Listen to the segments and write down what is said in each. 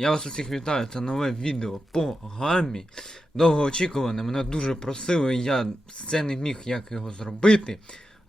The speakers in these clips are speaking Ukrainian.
Я вас усіх вітаю, це нове відео по гаммі. Довгоочікуване, мене дуже просили, я це не міг як його зробити.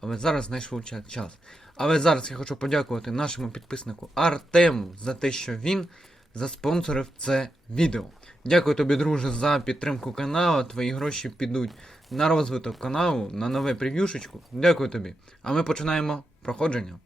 Але зараз знайшов час. Але зараз я хочу подякувати нашому підписнику Артему за те, що він заспонсорив це відео. Дякую тобі, друже, за підтримку каналу. Твої гроші підуть на розвиток каналу, на нове прев'юшечку. Дякую тобі. А ми починаємо проходження.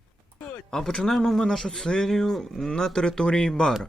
А починаємо ми нашу серію на території бара.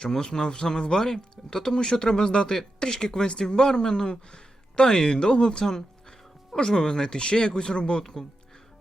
Чому саме в барі? То тому, що треба здати трішки квестів бармену та і довговцям. Можливо, знайти ще якусь роботку.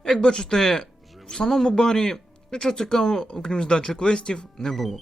Як бачите, в самому барі нічого цікавого, окрім здачі квестів, не було.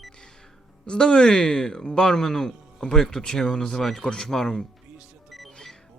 Здали бармену, або як тут ще його називають корчмаром,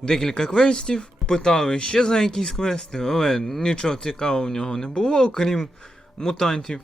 декілька квестів, питали ще за якісь квести, але нічого цікавого в нього не було, окрім мутантів.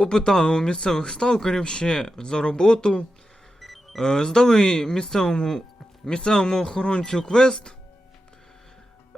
Попитали у місцевих сталкерів ще за роботу. Е, здали місцевому, місцевому охоронцю квест.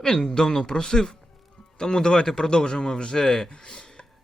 Він давно просив. Тому давайте продовжимо вже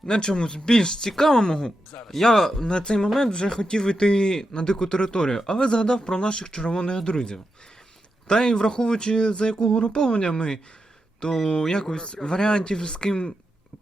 на чомусь більш цікавому. Я на цей момент вже хотів йти на дику територію, але згадав про наших червоних друзів. Та й враховуючи за яку груповання ми, то якось варіантів з ким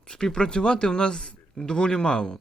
співпрацювати у нас доволі мало.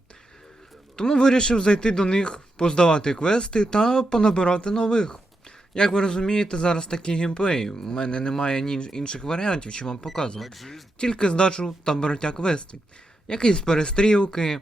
Тому вирішив зайти до них, поздавати квести та понабирати нових. Як ви розумієте, зараз такий геймплей. У мене немає ні інших варіантів, що вам показувати. Тільки здачу та беруття квести. Якісь перестрілки.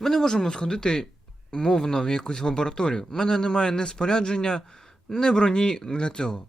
Ми не можемо сходити мовно в якусь лабораторію. У мене немає ні спорядження, ні броні для цього.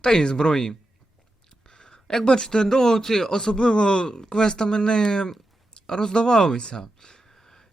Та й зброї. Як бачите, довці особливо квестами не роздавалися.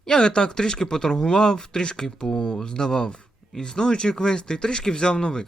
Я так трішки поторгував, трішки поздавав існуючі квести, трішки взяв нових.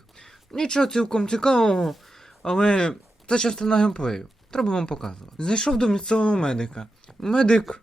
Нічого цілком цікавого, але це частина геймплею. Треба вам показувати. Зайшов до місцевого медика. Медик.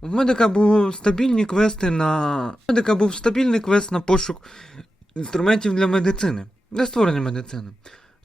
В медика були стабільні квести на. Медика був стабільний квест на пошук інструментів для медицини. Для створення медицини.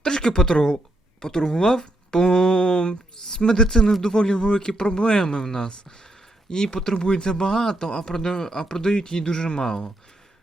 Трішки поторгу... поторгував, бо з медициною доволі великі проблеми в нас. Її потребується багато, а, прода... а продають її дуже мало.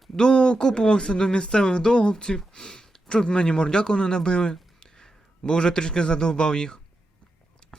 Докупувався до місцевих договців, щоб мені мордяку не набили, бо вже трішки задовбав їх.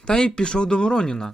Та й пішов до Вороніна.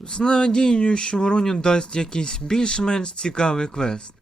З надією, що Воронін дасть якийсь більш-менш цікавий квест.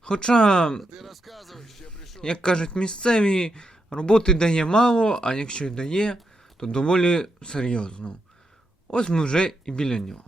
Хоча, як кажуть місцеві, роботи дає мало, а якщо й дає, то доволі серйозно. Ось ми вже і біля нього.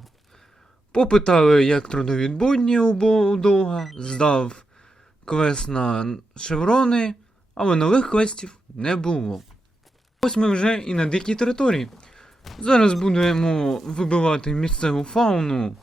Попитали, як трудовідбудні у Довга, здав квест на шеврони, але нових квестів не було. Ось ми вже і на дикій території. Зараз будемо вибивати місцеву фауну.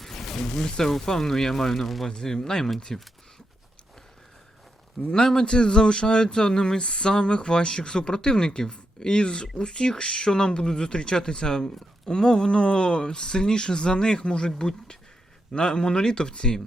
Місцеву фауну я маю на увазі найманців. Найманці залишаються одним із самих важчих супротивників. Із усіх, що нам будуть зустрічатися, умовно сильніше за них можуть бути на монолітовці.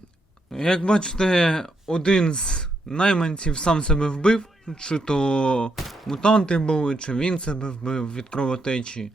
Як бачите, один з найманців сам себе вбив, чи то мутанти були, чи він себе вбив від кровотечі.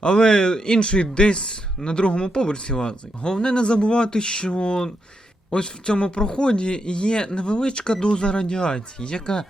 Але інший десь на другому поверсі лазить. Головне не забувати, що ось в цьому проході є невеличка доза радіації, яка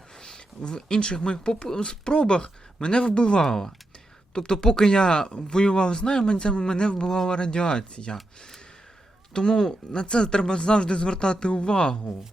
в інших моїх спробах мене вбивала. Тобто, поки я воював з найманцями, мене вбивала радіація. Тому на це треба завжди звертати увагу.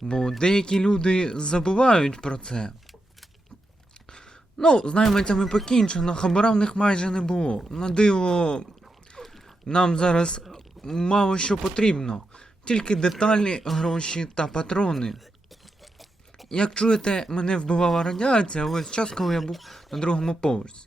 Бо деякі люди забувають про це. Ну, з найманцями покінчено, хабара в них майже не було. На диво, нам зараз мало що потрібно. Тільки деталі, гроші та патрони. Як чуєте, мене вбивала радіація ось час, коли я був на другому поверсі.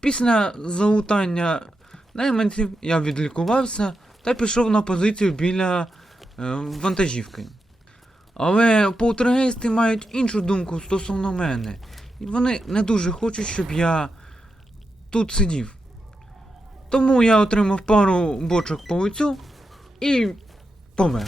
Після залутання найманців я відлікувався та пішов на позицію біля е, вантажівки. Але полтергейсти мають іншу думку стосовно мене. І вони не дуже хочуть, щоб я тут сидів. Тому я отримав пару бочок по лицю і помер.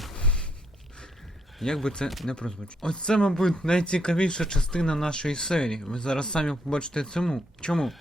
Як би це не прозвучало. Ось це, мабуть, найцікавіша частина нашої серії. Ви зараз самі побачите цьому. Чому?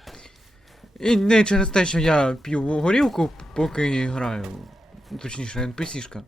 І не через те, що я п'ю горілку, поки граю. Точніше, NPC-шка.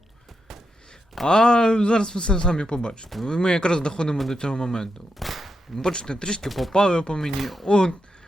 А зараз ви все самі побачите. Ми якраз доходимо до цього моменту. Бачите, трішки попали по мені. О,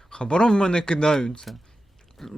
хабаром в мене кидаються.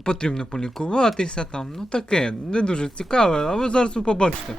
Потрібно полікуватися там. Ну таке, не дуже цікаве, а ви зараз ви побачите.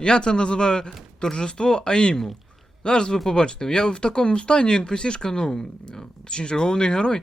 Я це називаю торжество Аїму. Зараз ви побачите, я в такому стані NPC-шка, ну, точніше, головний герой,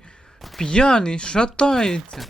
п'яний, шатається,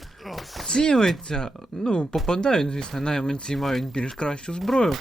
цілиться. Ну, попадають, звісно, найманці мають більш кращу зброю.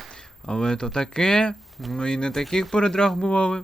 Але то таке, ми і не таких передраг бували.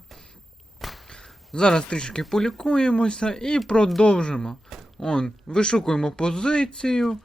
Зараз трішки полікуємося і продовжимо. Он, вишукуємо позицію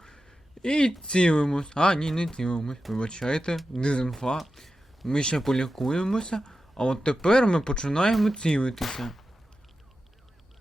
і цілимось. А, ні, не цілимось, вибачайте, дезінфа. Ми ще полікуємося, а от тепер ми починаємо цілитися.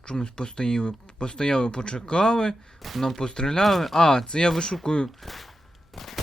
Чомусь постояли, постояли, почекали, нам постріляли. А, це я вишукую.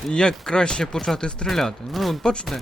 Як краще почати стріляти. Ну, от бачите, е,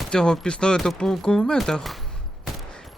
з цього пістолету по кулеметах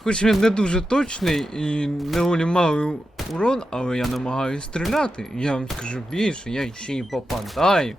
Хоч він не дуже точний і доволі малий урон, але я намагаюся стріляти. Я вам скажу більше, я ще й попадаю.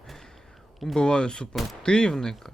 Убиваю супротивника.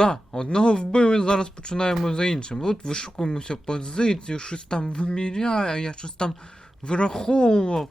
Та, одного вбили, зараз починаємо за іншим. От вишукуємося позицію, щось там виміряє, я щось там вираховував.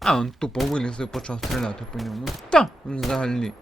А, він тупо виліз і почав стріляти по ньому. Та, взагалі.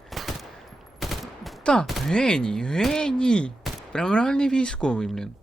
Та, геній, геній. Прям реальний військовий, блін.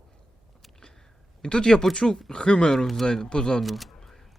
І тут я почув химеру позаду.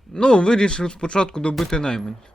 Ну, вирішив спочатку добити найманців.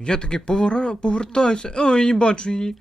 Я таки повера... повертаюся. Ой, не бачу її.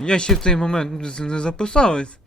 Я ще в цей момент не записалась.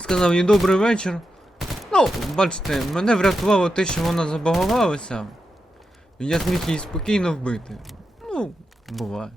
Сказав їй добрий вечір. Ну, бачите, мене врятувало те, що вона забагувалася. Я зміг її спокійно вбити. Ну, буває.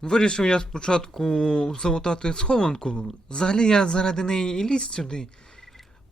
Вирішив я спочатку залутати схованку. Взагалі я заради неї і ліз сюди.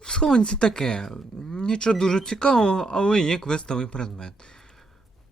В схованці таке. Нічого дуже цікавого, але є квестовий предмет.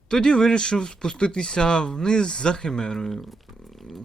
Тоді вирішив спуститися вниз за химерою.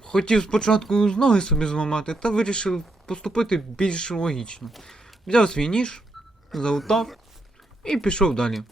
Хотів спочатку з ноги собі зламати, та вирішив поступити більш логічно. Взяв свій ніж, залутав і пішов далі.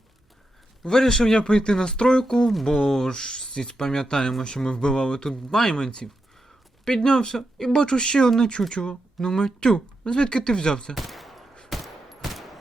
Вирішив я пойти на стройку, бо ж пам'ятаємо, що ми вбивали тут байманців. Піднявся і бачу ще одне чучело. Думаю, тю, звідки ти взявся?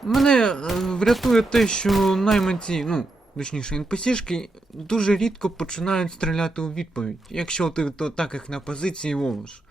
Мене е, врятує те, що найманці, ну, точніше, NPC-шки дуже рідко починають стріляти у відповідь, якщо ти то так їх на позиції ловиш.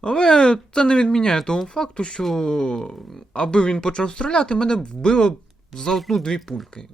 Але це не відміняє того факту, що аби він почав стріляти, мене вбило за одну-дві пульки.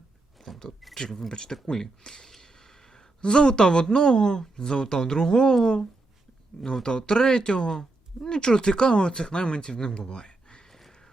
Чи, вибачте, кулі. Залутав одного, залутав другого, залутав третього. Нічого цікавого цих найманців не буває.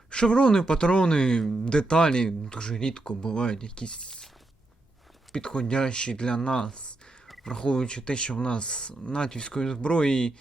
Шеврони, патрони, деталі дуже рідко бувають якісь підходящі для нас, враховуючи те, що в нас натівської зброї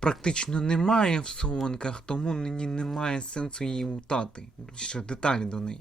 практично немає в схованках, тому мені немає сенсу її лутати. Ще деталі до неї.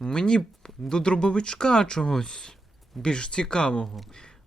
Мені б до дробовичка чогось більш цікавого.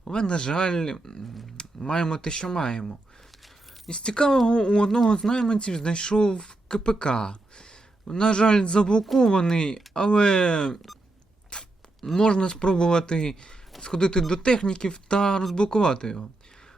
Але, на жаль, маємо те, що маємо. Із цікавого у одного з найманців знайшов КПК. На жаль, заблокований, але можна спробувати сходити до техніків та розблокувати його.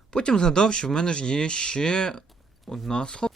Потім згадав, що в мене ж є ще одна схованка.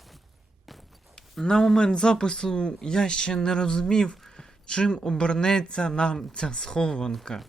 На момент запису я ще не розумів, чим обернеться нам ця схованка.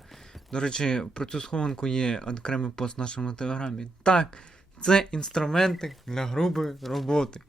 До речі, про цю схованку є окремий пост в нашому телеграмі. Так, це інструменти для грубої роботи.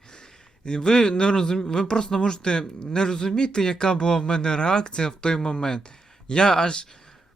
І ви, не розум... ви просто можете не розуміти, яка була в мене реакція в той момент. Я аж.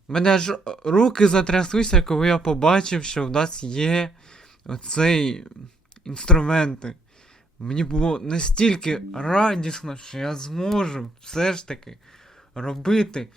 Мене аж руки затряслися, коли я побачив, що в нас є оцей інструменти. Мені було настільки радісно, що я зможу все ж таки робити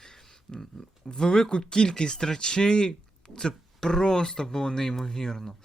велику кількість речей. Це просто було неймовірно.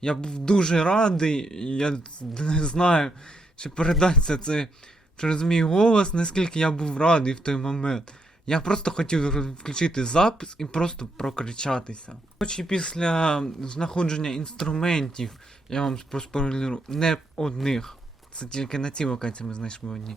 Я був дуже радий, я не знаю, чи передаться це через мій голос, наскільки я був радий в той момент. Я просто хотів включити запис і просто прокричатися. Хоч і після знаходження інструментів, я вам проспойлерю, не одних. Це тільки на цій локації ми знайшли одні.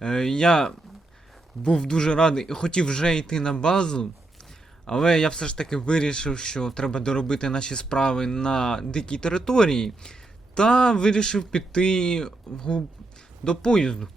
Е, я був дуже радий і хотів вже йти на базу. Але я все ж таки вирішив, що треба доробити наші справи на дикій території. та вирішив піти в до поїзду.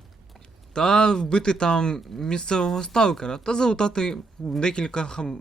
Та вбити там місцевого сталкера та залутати декілька хам...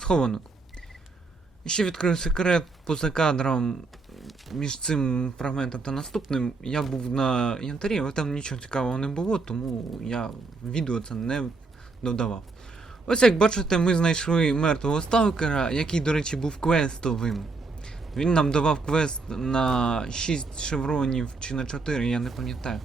схованок. Ще відкрию секрет поза кадром між цим фрагментом та наступним. Я був на янтарі, але там нічого цікавого не було, тому я відео це не додавав. Ось як бачите, ми знайшли мертвого сталкера, який, до речі, був квестовим. Він нам давав квест на 6 шевронів чи на 4, я не пам'ятаю,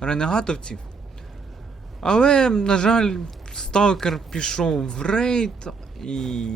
ренегатовців. Але, на жаль, сталкер пішов в рейд, і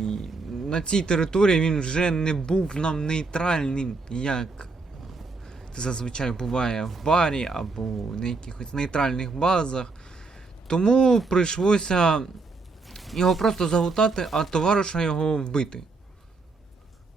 на цій території він вже не був нам нейтральним, як зазвичай буває в барі або на якихось нейтральних базах. Тому прийшлося його просто залутати, а товариша його вбити.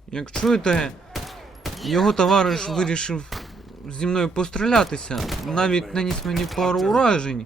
Як чуєте, його товариш вирішив зі мною пострілятися, навіть наніс мені пару уражень,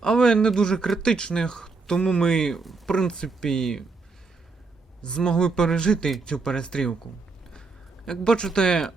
але не дуже критичних, тому ми, в принципі, змогли пережити цю перестрілку. Як бачите,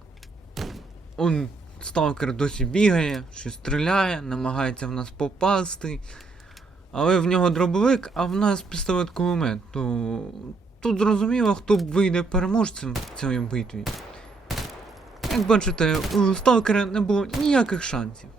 он сталкер досі бігає, щось стріляє, намагається в нас попасти. Але в нього дробовик, а в нас пістолет кулемет. То тут зрозуміло, хто вийде переможцем в цій битві. Як бачите, у сталкера не було ніяких шансів.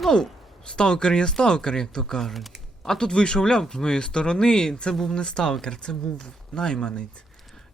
Ну, сталкер є сталкер, як то кажуть. А тут вийшов ляп з моєї сторони, це був не сталкер, це був найманець.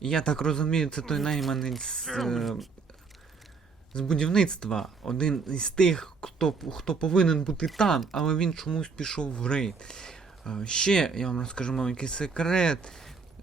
І я так розумію, це той найманець е, з будівництва. Один із тих, хто, хто повинен бути там, але він чомусь пішов в рейд. Е, Ще я вам розкажу маленький секрет.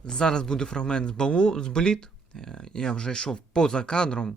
Зараз буде фрагмент з, балу, з боліт. Е, Я вже йшов поза кадром,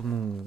тому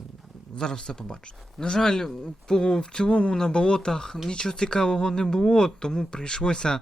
зараз все побачите. На жаль, по в цілому на болотах нічого цікавого не було, тому прийшлося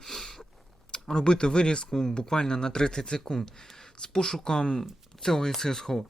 робити вирізку буквально на 30 секунд з пошуком цього схову.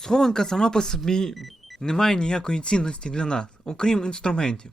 Схованка сама по собі не має ніякої цінності для нас, окрім інструментів.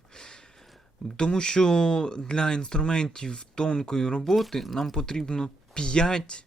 Тому що для інструментів тонкої роботи нам потрібно 5,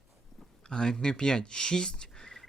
а навіть не 5, 6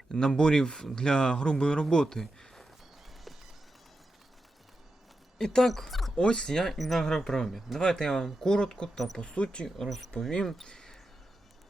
наборів для грубої роботи. І так, ось я і на агропромі. Давайте я вам коротко та по суті розповім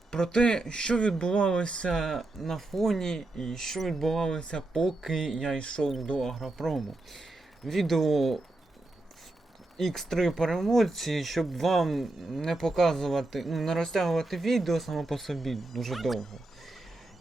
про те, що відбувалося на фоні і що відбувалося, поки я йшов до агропрому. Відео X3 перемоці, щоб вам не показувати, ну не розтягувати відео само по собі дуже довго.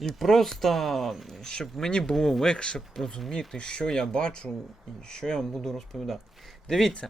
І просто, щоб мені було легше розуміти, що я бачу і що я вам буду розповідати. Дивіться,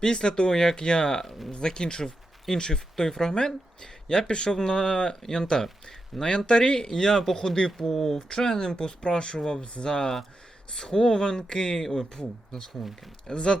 після того, як я закінчив інший той фрагмент, я пішов на янтар. На янтарі я походив по вченим, поспрашував за схованки. Ой, фу, за схованки. За,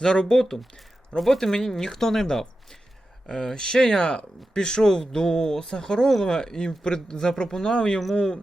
за роботу. Роботи мені ніхто не дав. Е, ще я пішов до Сахарова і запропонував йому,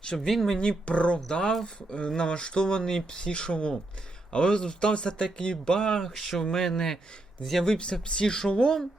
щоб він мені продав е, налаштований псі-шолом. Але стався такий баг, що в мене з'явився псі-шолом,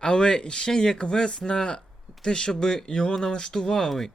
але ще є квест на те, щоб його налаштували.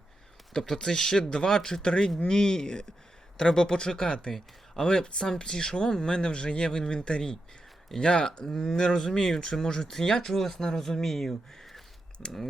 Тобто це ще 2 чи 3 дні треба почекати. Але сам псі-шолом в мене вже є в інвентарі. Я не розумію, чи може це я чогось не розумію.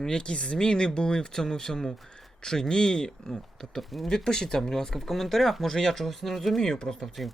Якісь зміни були в цьому всьому, чи ні. Ну, тобто, відпишіться, будь ласка, в коментарях, може я чогось не розумію просто в,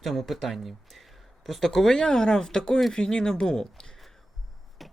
в цьому питанні. Просто коли я грав, такої фігні не було.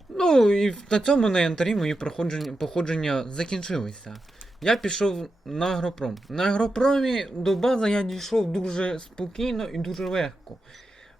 Ну, і на цьому на янтарі мої проходження, походження закінчилися. Я пішов на агропром. На агропромі до бази я дійшов дуже спокійно і дуже легко.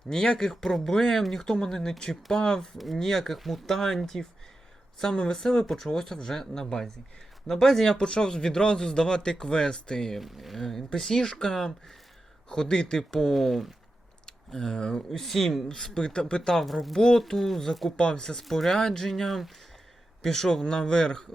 Ніяких проблем, ніхто мене не чіпав, ніяких мутантів. Саме веселе почалося вже на базі. На базі я почав відразу здавати квести е, NPC-шкам, ходити по е, усім питав роботу, закупався спорядженням, пішов наверх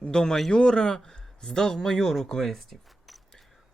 до майора, здав майору квестів.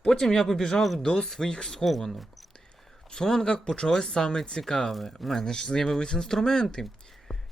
Потім я побіжав до своїх схованок. В схованках почалось саме цікаве. У мене ж з'явились інструменти.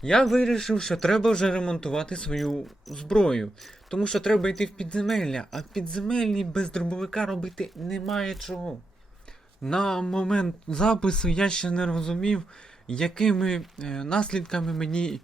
Я вирішив, що треба вже ремонтувати свою зброю. Тому що треба йти в підземелля, а в підземеллі без дробовика робити немає чого. На момент запису я ще не розумів, якими е, наслідками мені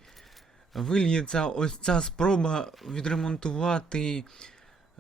вильється ось ця спроба відремонтувати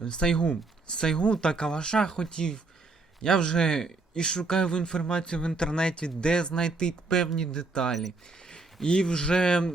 е, Сайгу. Сайгу та Каваша хотів. Я вже і шукаю інформацію в інтернеті, де знайти певні деталі. І вже е,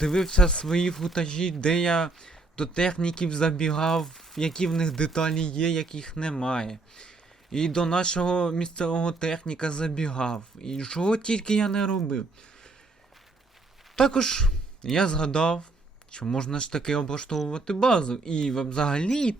дивився свої футажі, де я до техніків забігав, які в них деталі є, яких немає. І до нашого місцевого техніка забігав. І чого тільки я не робив. Також я згадав, що можна ж таки облаштовувати базу. І взагалі,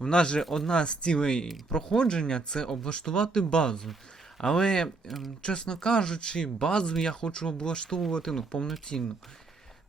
в нас же одна з цілей проходження це облаштувати базу. Але, ем, чесно кажучи, базу я хочу облаштовувати ну, повноцінно.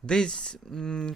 Десь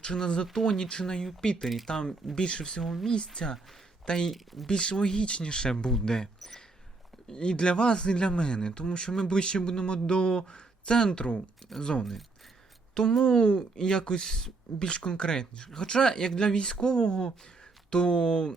чи на Затоні, чи на Юпітері. Там більше всього місця, та й більш логічніше буде. І для вас, і для мене. Тому що ми ближче будемо до центру зони. Тому якось більш конкретніше. Хоча, як для військового, то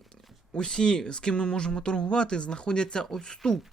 усі, з ким ми можемо торгувати, знаходяться ось тут.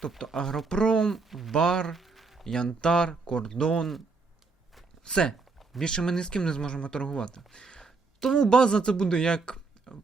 Тобто Агропром, Бар, Янтар, Кордон. Все. Більше ми ні з ким не зможемо торгувати. Тому база це буде як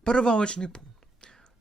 перевалочний пункт.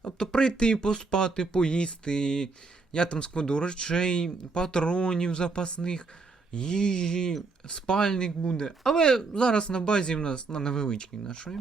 Тобто прийти, поспати, поїсти. Я там складу речей, патронів запасних, їжі, спальник буде. Але зараз на базі в нас на невеличкій нашої.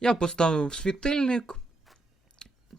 Я поставив світильник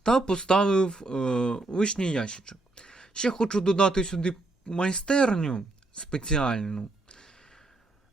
та поставив е, лишній ящичок. Ще хочу додати сюди майстерню спеціальну.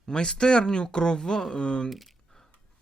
Майстерню, крова.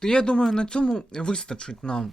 Е, я думаю, на цьому вистачить нам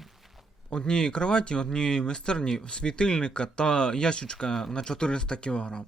однієї кроваті, однієї майстерні, світильника та ящичка на 400 кг.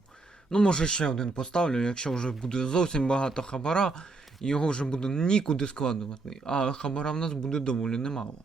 Ну, може, ще один поставлю, якщо вже буде зовсім багато хабара, і його вже буде нікуди складувати. А хабара в нас буде доволі немало.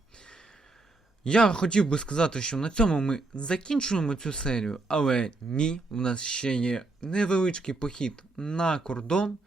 Я хотів би сказати, що на цьому ми закінчуємо цю серію, але ні, в нас ще є невеличкий похід на кордон.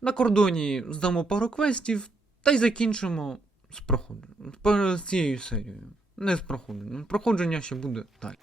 На кордоні здамо пару квестів та й закінчимо з проходженням. З цією серією. Не з проходженням. Проходження ще буде далі.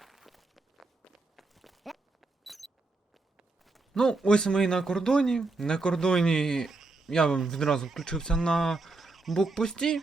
Ну, ось ми і на кордоні. На кордоні я вам відразу включився на блокпості,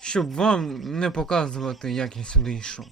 щоб вам не показувати, як я сюди йшов.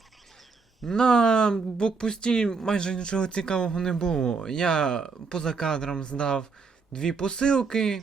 На блокпості майже нічого цікавого не було. Я поза кадром здав дві посилки,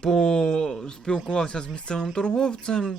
поспілкувався з місцевим торговцем.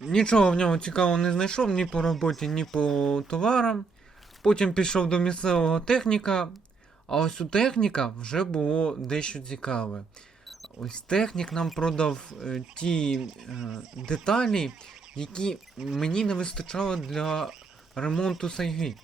Нічого в ньому цікавого не знайшов ні по роботі, ні по товарам. Потім пішов до місцевого техніка, а ось у техніка вже було дещо цікаве. Ось технік нам продав е, ті е, деталі, які мені не вистачало для ремонту сайги.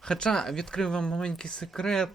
Хоча відкрив вам маленький секрет,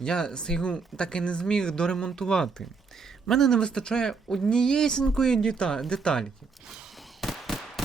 я сайгу так і не зміг доремонтувати. Мене не вистачає однієсінької дета- детальки.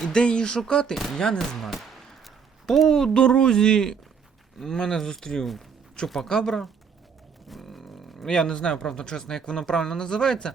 І де її шукати, я не знаю. По дорозі мене зустрів Чупакабра. М, Я не знаю, правда, чесно, як воно правильно називається.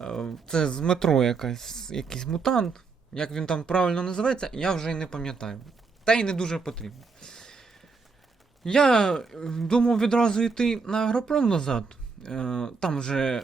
Е, Це з метро якась, якийсь мутант. Як він там правильно називається, я вже й не пам'ятаю. Та й не дуже потрібно. Я думав відразу йти на агропром назад. Е, Там вже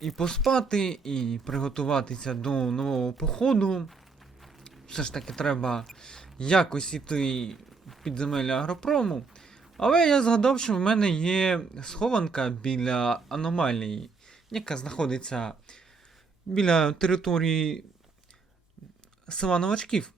і поспати, і приготуватися до нового походу. Все ж таки треба якось іти в підземелля агропрому. Але я згадав, що в мене є схованка біля аномалії, яка знаходиться біля території села новачків.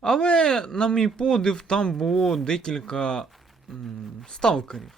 Але, на мій подив, там було декілька м, сталкерів.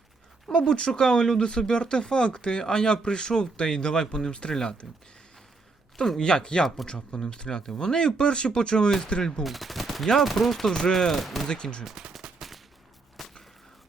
Мабуть, шукали люди собі артефакти, а я прийшов та й давай по ним стріляти. Тому як я почав по ним стріляти? Вони перші почали стрільбу. Я просто вже закінчив.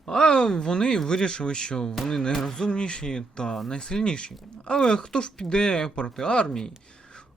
А вони вирішили, що вони найрозумніші та найсильніші. Але хто ж піде проти армії?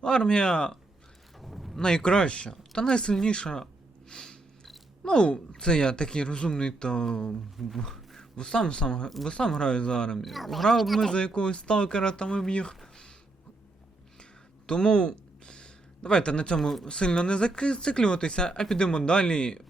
Армія найкраща та найсильніша Ну, це я такий розумний, то. Бо сам сам бо сам граю за армію. Грав ми за якогось сталкера там і біг. Тому. Давайте на цьому сильно не зациклюватися, а підемо далі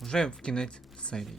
вже в кінець серії.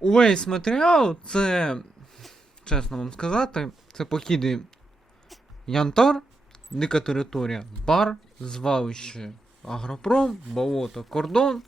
Увесь матеріал це, чесно вам сказати, це похіди Янтар, Дика територія, бар, звалище Агропром, болото, кордон,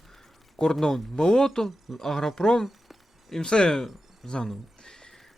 кордон, болото, агропром і все заново.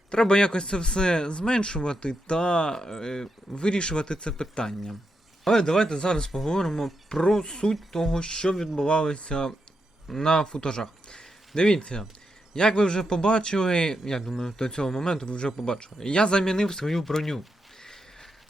Треба якось це все зменшувати та е, вирішувати це питання. Але давайте зараз поговоримо про суть того, що відбувалося на футажах. Дивіться, як ви вже побачили, я думаю, до цього моменту ви вже побачили, я замінив свою броню.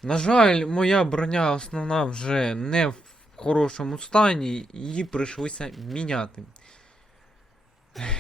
На жаль, моя броня основна вже не в хорошому стані, її прийшлося міняти.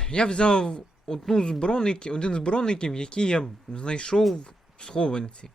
Я взяв одну з броників, один з броників, який я знайшов в схованці.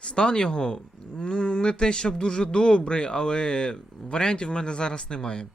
Стан його, ну, не те, щоб дуже добрий, але варіантів в мене зараз немає.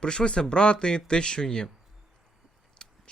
Прийшлося брати те, що є.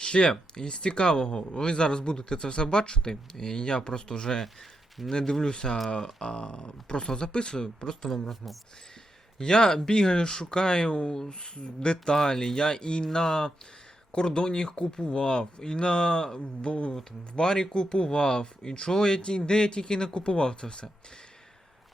Ще із цікавого, ви зараз будете це все бачити. Я просто вже не дивлюся, а просто записую, просто вам розмову. Я бігаю, шукаю деталі, я і на кордоні їх купував, і на в барі купував, і чого я де я тільки не купував це все.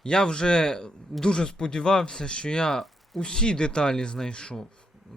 Я вже дуже сподівався, що я усі деталі знайшов.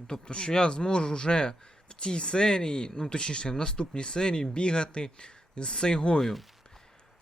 Тобто, що я зможу вже цій серії, ну точніше, в наступній серії бігати з Сейгою.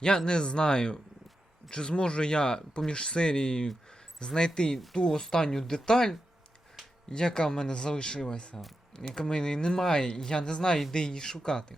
Я не знаю, чи зможу я поміж серією знайти ту останню деталь, яка в мене залишилася, яка в мене немає, і я не знаю, де її шукати.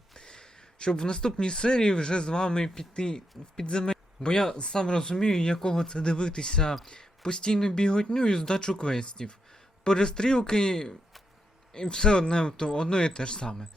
Щоб в наступній серії вже з вами піти в підземелля. Бо я сам розумію, якого це дивитися постійно біготню і здачу квестів. Перестрілки і все одне то одно і те ж саме.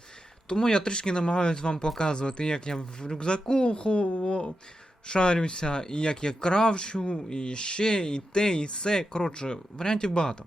Тому я трішки намагаюсь вам показувати, як я в рюкзаку шарюся, і як я кравчу, і ще, і те, і все. Коротше, варіантів багато.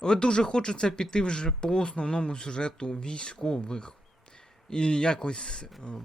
Але дуже хочеться піти вже по основному сюжету військових. І якось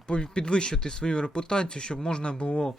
е, підвищити свою репутацію, щоб можна було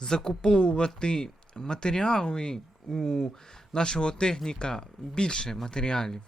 закуповувати матеріали у нашого техніка більше матеріалів.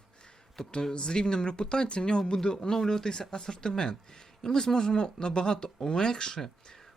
Тобто з рівнем репутації в нього буде оновлюватися асортимент. І ми зможемо набагато легше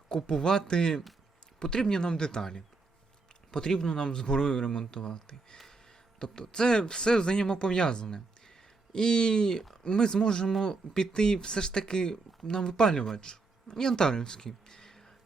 купувати потрібні нам деталі. Потрібно нам згорою ремонтувати. Тобто це все взаємопов'язане. І ми зможемо піти все ж таки на випалювач Янтарівський,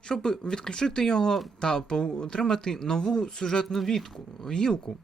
щоб відключити його та отримати нову сюжетну вітку, гілку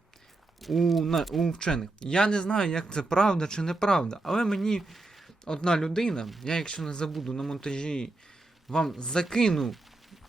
у, у вчених. Я не знаю, як це правда чи неправда, але мені одна людина, я якщо не забуду на монтажі, вам закину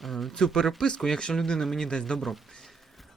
е, цю переписку, якщо людина мені дасть добро.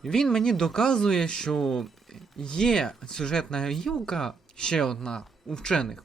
Він мені доказує, що є сюжетна гілка, ще одна у вчених.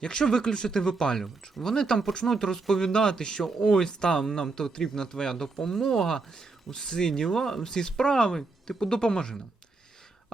Якщо виключити випалювач, вони там почнуть розповідати, що ось там нам потрібна твоя допомога, усі діла, всі справи, типу, допоможи нам.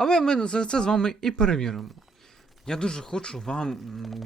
Але ми за це з вами і перевіримо. Я дуже хочу вам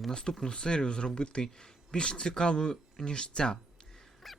наступну серію зробити більш цікавою, ніж ця.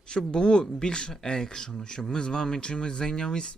Щоб було більше екшену, щоб ми з вами чимось зайнялись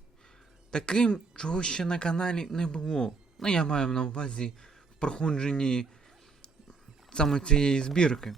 таким, чого ще на каналі не було. Ну, я маю на увазі в проходженні саме цієї збірки.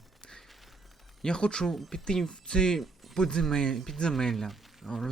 Я хочу піти в ці подземе- підземелля,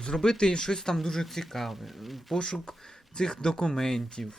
зробити щось там дуже цікаве, пошук цих документів.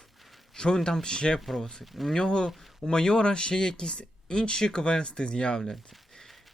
Що він там ще просить? У нього, у майора ще якісь інші квести з'являться.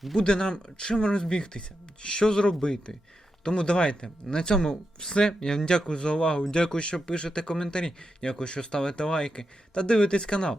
Буде нам чим розбігтися, що зробити. Тому давайте. На цьому все. Я вам дякую за увагу. Дякую, що пишете коментарі. Дякую, що ставите лайки та дивитесь канал.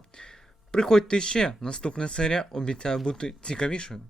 Приходьте ще. Наступна серія обіцяє бути цікавішою.